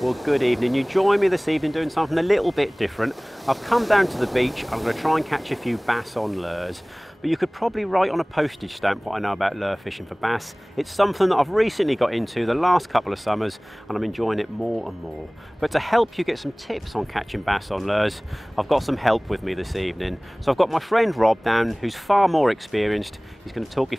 Well, good evening. You join me this evening doing something a little bit different. I've come down to the beach. I'm going to try and catch a few bass on lures. But you could probably write on a postage stamp what I know about lure fishing for bass. It's something that I've recently got into the last couple of summers and I'm enjoying it more and more. But to help you get some tips on catching bass on lures, I've got some help with me this evening. So I've got my friend Rob down, who's far more experienced. He's going to talk you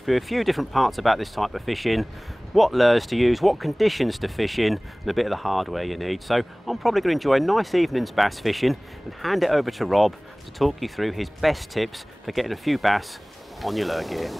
through a few different parts about this type of fishing what lures to use, what conditions to fish in, and a bit of the hardware you need. So I'm probably going to enjoy a nice evening's bass fishing and hand it over to Rob to talk you through his best tips for getting a few bass on your lure gear.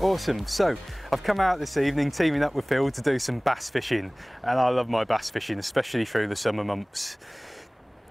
Awesome, so I've come out this evening teaming up with Phil to do some bass fishing and I love my bass fishing, especially through the summer months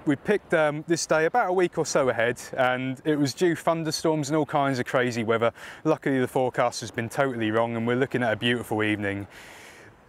we picked um, this day about a week or so ahead and it was due thunderstorms and all kinds of crazy weather. Luckily the forecast has been totally wrong and we're looking at a beautiful evening.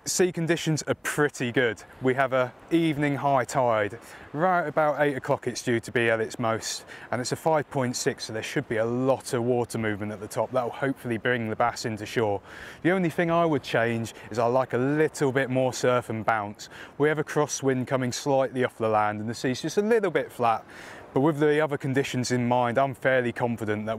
Sea conditions are pretty good. We have a evening high tide. Right about eight o'clock it's due to be at its most and it's a 5.6 so there should be a lot of water movement at the top. That will hopefully bring the bass into shore. The only thing I would change is I like a little bit more surf and bounce. We have a crosswind coming slightly off the land and the sea's just a little bit flat but with the other conditions in mind, I'm fairly confident that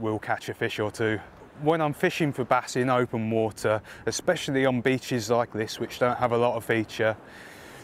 we'll catch a fish or two when I'm fishing for bass in open water, especially on beaches like this, which don't have a lot of feature,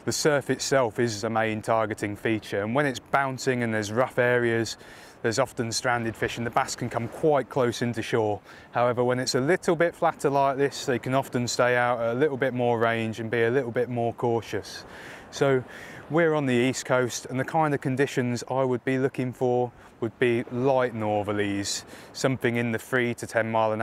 the surf itself is the main targeting feature. And when it's bouncing and there's rough areas, there's often stranded fish and the bass can come quite close into shore. However, when it's a little bit flatter like this, they can often stay out a little bit more range and be a little bit more cautious. So we're on the east coast and the kind of conditions I would be looking for would be light northerlies, something in the 3 to 10 mile an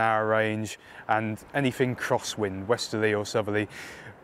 hour range and anything crosswind, westerly or southerly.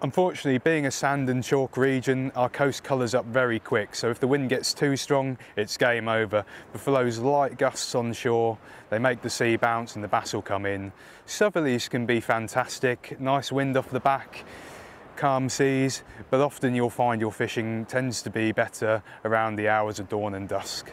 Unfortunately, being a sand and chalk region, our coast colours up very quick, so if the wind gets too strong, it's game over. But for those light gusts on shore, they make the sea bounce and the bass will come in. Southerlies can be fantastic, nice wind off the back, calm seas, but often you'll find your fishing tends to be better around the hours of dawn and dusk.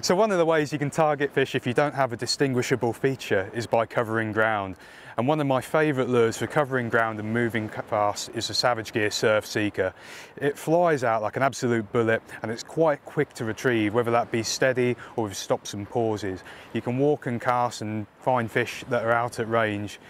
So one of the ways you can target fish if you don't have a distinguishable feature is by covering ground. And one of my favourite lures for covering ground and moving fast is the Savage Gear Surf Seeker. It flies out like an absolute bullet and it's quite quick to retrieve, whether that be steady or with stops and pauses. You can walk and cast and find fish that are out at range.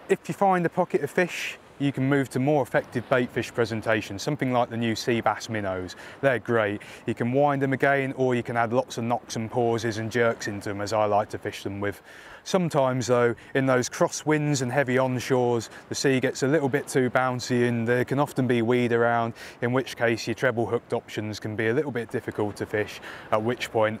If you find a pocket of fish, you can move to more effective bait fish presentation, something like the new sea bass minnows. They're great. You can wind them again or you can add lots of knocks and pauses and jerks into them as I like to fish them with. Sometimes though, in those crosswinds and heavy onshores, the sea gets a little bit too bouncy and there can often be weed around, in which case your treble hooked options can be a little bit difficult to fish, at which point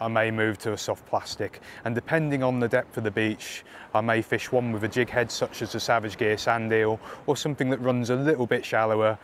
I may move to a soft plastic. And depending on the depth of the beach, I may fish one with a jig head such as the Savage Gear Sand Eel, or something that runs a little bit shallower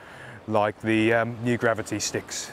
like the um, new gravity sticks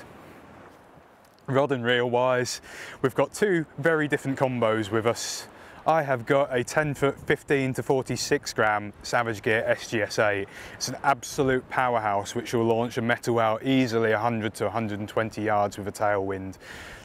rod and reel wise, we've got two very different combos with us. I have got a 10 foot 15 to 46 gram Savage Gear SGS8. It's an absolute powerhouse which will launch a metal out easily 100 to 120 yards with a tailwind.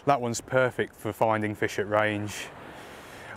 That one's perfect for finding fish at range.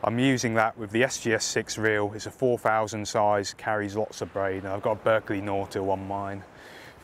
I'm using that with the SGS6 reel. It's a 4000 size, carries lots of braid, and I've got a Berkley Nautil on mine.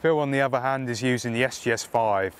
Phil, on the other hand, is using the SGS5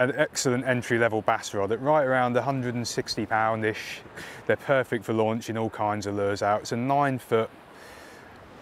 an excellent entry-level bass rod at right around 160 pound-ish. They're perfect for launching all kinds of lures out. It's a nine foot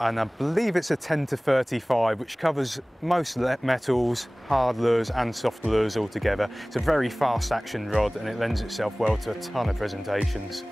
and I believe it's a 10 to 35 which covers most metals, hard lures and soft lures altogether. It's a very fast action rod and it lends itself well to a ton of presentations.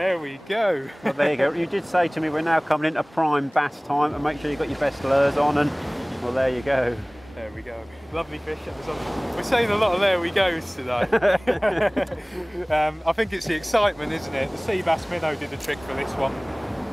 There we go. well, there you go. You did say to me we're now coming into prime bass time and make sure you've got your best lures on and well, there you go. There we go. Lovely fish. We're saying a lot of there we goes today. um, I think it's the excitement, isn't it? The sea bass minnow did the trick for this one.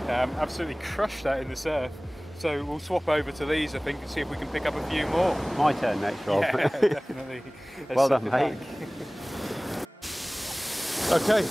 Um, absolutely crushed that in the surf. so we'll swap over to these, I think, and see if we can pick up a few more. My turn next, Rob. Yeah, definitely. well done, mate. Okay,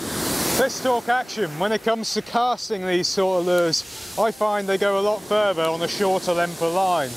let's talk action. When it comes to casting these sort of lures, I find they go a lot further on a shorter length of line.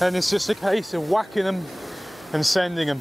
And it's just a case of whacking them and sending them.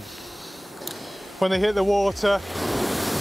When they hit the water,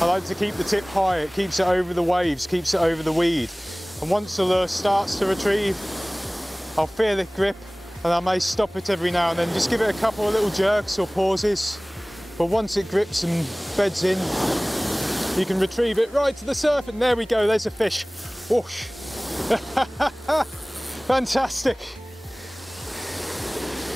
I like to keep the tip high. It keeps it over the waves, keeps it over the weed. And once the lure starts to retrieve, I'll feel it grip and I may stop it every now and then. Just give it a couple of little jerks or pauses. But once it grips and beds in, you can retrieve it right to the surf and there we go, there's a fish. Whoosh. Fantastic.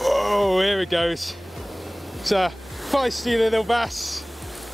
Oh, here it goes. It's a feisty little bass.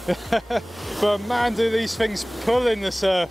but man, do these things pull in the surf.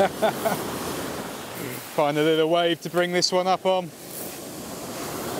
Find a little wave to bring this one up on.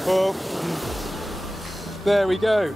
Well, there we go.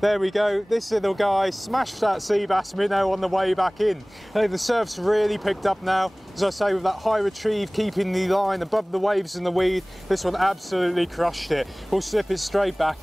There we go, this little guy smashed that sea bass minnow on the way back in. The surf's really picked up now. As I say, with that high retrieve, keeping the line above the waves and the weed, this one absolutely crushed it. We'll slip it straight back.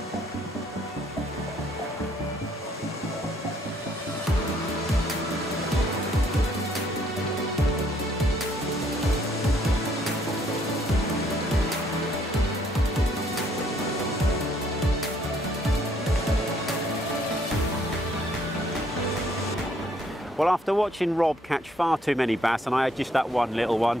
Well, after watching Rob catch far too many bass, and I had just that one little one,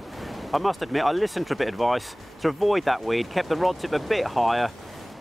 I must admit I listened to a bit of advice to avoid that weed, kept the rod tip a bit higher,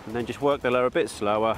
and then just worked the lure a bit slower.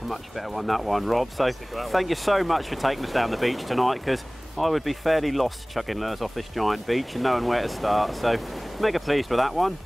A much better one, that one, Rob. So thank you so much for taking us down the beach tonight, because I would be fairly lost chucking lures off this giant beach and knowing where to start. So mega pleased with that one.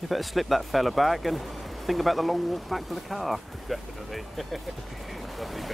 You better slip that fella back and think about the long walk back to the car. Definitely.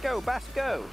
Go, bass, go.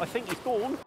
I think he's gone.